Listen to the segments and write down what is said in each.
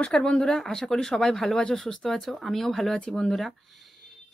নমস্কার বন্ধুরা, আশা করি সবাই ভালো আছো, সুস্থ আছো, আমিও ভালো আছি বন্ধুরা।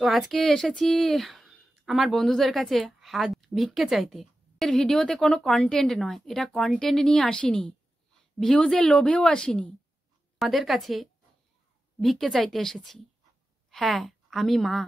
তো আজকে এসেছি আমার বন্ধুদের কাছে হাত ভিক্ষে চাইতে। এর ভিডিওতে কোনো কন্টেন্ট নয়, এটা কন্টেন্ট নিয়ে আসিনি ভিউজের লোভেও আসিনি। আমাদের কাছে ভিক্ষে চাইতে এসেছি। হ্যাঁ আমি মা,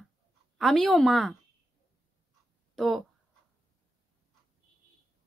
আমিও মা। তো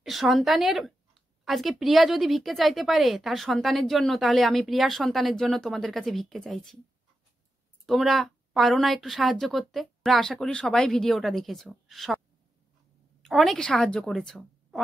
সন্তানের আজকে প্রিয়া যদি ভিক্ষে চাইতে পারে তার সন্তানের জন্য, তাহলে আমি প্রিয়ার সন্তানের জন্য তোমাদের কাছে ভিক্ষে চাইছি। তোমরা পারো না একটু সাহায্য করতে? আমরা আশা করি সবাই ভিডিওটা দেখেছ। অনেক সাহায্য করেছ।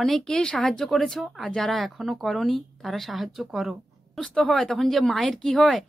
অনেকেই সাহায্য করেছ, আর যারা এখনও করনি, তারা সাহায্য করো। সুস্থ হয়, তখন যে মায়ের কি হয়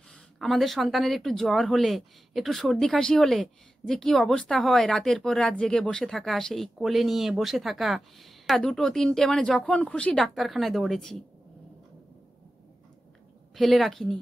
আমাদের সন্তানের একটু জ্বর হলে, একটু সর্দি কাশি হলে, যে কি অবস্থা হয় রাতের পর রাত জেগে বসে থাকা, সেই কোলে নিয়ে বসে থাকা। দুটো, তিনটে মানে যখন খুশি ডাক্তারখানায় দৌড়েছি। ফেলে রাখিনি।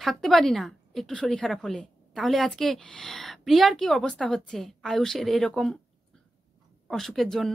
থাকতে পারি না একটু শরীর খারাপ হলে। তাহলে আজকে প্রিয়ার কি অবস্থা হচ্ছে? আয়ুষের এরকম অসুখের জন্য?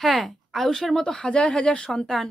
হ্যাঁ আয়ুষের মতো হাজার হাজার সন্তান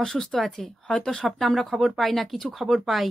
অসুস্থ আছে। হয়তো সবটা আমরা খবর পাই না, কিছু খবর পাই।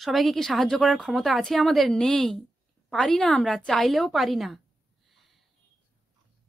সবাইকে কি সাহায্য করার ক্ষমতা আছে আমাদের? নেই। পারি না আমরা, চাইলেও পারি না।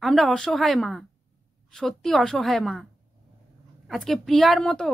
আমরা অসহায় মা, সত্যি অসহায় মা। আজকে প্রিয়ার মতো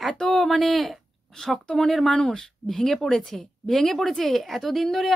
এত মানে শক্ত মনের মানুষ ভেঙে পড়েছে ভেঙে পড়েছে। এতদিন ধরে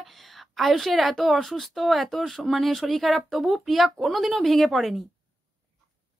আয়ুষের এত অসুস্থ, এত মানে শরীর খারাপ তবু প্রিয়া কোনোদিনও ভেঙে পড়েনি।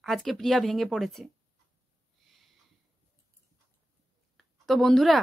আজকে প্রিয়া ভেঙে পড়েছে। তো বন্ধুরা,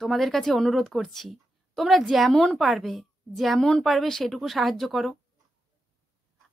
তোমাদের কাছে অনুরোধ করছি, তোমরা যেমন পারবে যেমন পারবে সেটুকু সাহায্য করো।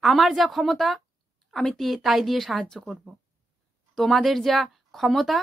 আমার যা ক্ষমতা, আমি তাই দিয়ে সাহায্য করব। তোমাদের যা ক্ষমতা,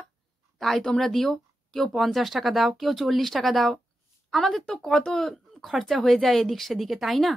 তাই তোমরা দিও। কেউ পঞ্চাশ টাকা দাও, কেউ চল্লিশ টাকা দাও। আমাদের তো কত খরচা হয়ে যায় এদিক সেদিকে, তাই না?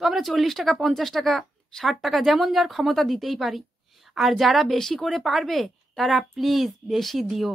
তো আমরা চল্লিশ টাকা, পঞ্চাশ টাকা, ষাট টাকা, যেমন যার ক্ষমতা দিতেই পারি। আর যারা বেশি করে পারবে, তারা প্লিজ বেশি দিও।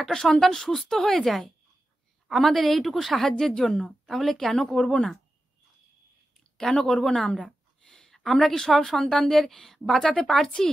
একটা সন্তান সুস্থ হয়ে যায় আমাদের এইটুকু সাহায্যের জন্য, তাহলে কেন করব না? কেন করব না আমরা? আমরা কি সব সন্তানদের বাঁচাতে পারছি?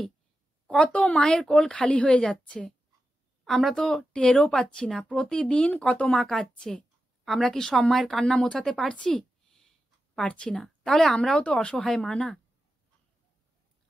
কত মায়ের কোল খালি হয়ে যাচ্ছে। আমরা তো টেরও পাচ্ছি না, প্রতিদিন কত মা কাঁদছে। আমরা কি সব মায়ের কান্না মোছাতে পারছি? পারছি না। তাহলে আমরাও তো অসহায় মা না।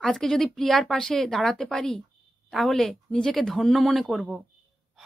আজকে যদি প্রিয়ার পাশে দাঁড়াতে পারি, তাহলে নিজেকে ধন্য মনে করব।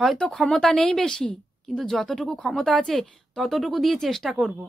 হয়তো ক্ষমতা নেই বেশি, কিন্তু যতটুকু ক্ষমতা আছে ততটুকু দিয়ে চেষ্টা করব।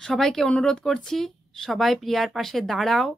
সবাইকে অনুরোধ করছি, সবাই প্রিয়ার পাশে দাঁড়াও।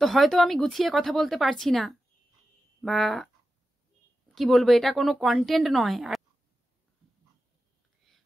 তো হয়তো আমি গুছিয়ে কথা বলতে পারছি না, বা কি বলব, এটা কোনো কন্টেন্ট নয়। আর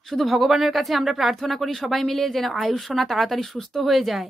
শুধু ভগবানের কাছে আমরা প্রার্থনা করি সবাই মিলে যেন আয়ুষ্যনা তাড়াতাড়ি সুস্থ হয়ে যায়।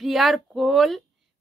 প্রিয়ার কোল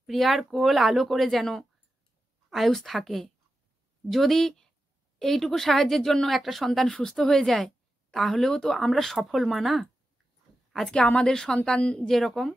প্রিয়ার কোল আলো করে যেন আয়ুষ থাকে। যদি এইটুকু সাহায্যের জন্য একটা সন্তান সুস্থ হয়ে যায়, তাহলেও তো আমরা সফল মানা আজকে আমাদের সন্তান যেরকম,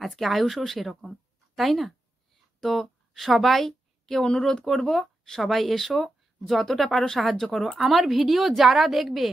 আজকে আয়ুষও সেরকম, তাই না? তো সবাইকে অনুরোধ করব, সবাই এসো, যতটা পারো সাহায্য করো। আমার ভিডিও যারা দেখবে,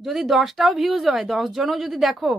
যদি দশটাও ভিউজ হয়, দশজনও যদি দেখো,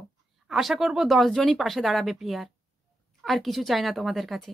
আশা করব দশজনই পাশে দাঁড়াবে প্রিয়ার। আর কিছু চাই না তোমাদের কাছে।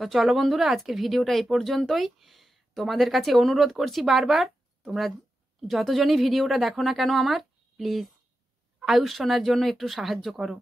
তো চলো বন্ধুরা, আজকের ভিডিওটা এই পর্যন্তই। তোমাদের কাছে অনুরোধ করছি বারবার, তোমরা যতজনই ভিডিওটা দেখো না কেন আমার প্লিজ আয়ুষ শোনার জন্য একটু সাহায্য করো।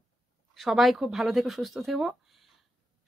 সবাই খুব ভালো থেকে, সুস্থ থেকো।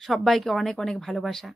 সবাইকে অনেক অনেক ভালোবাসা।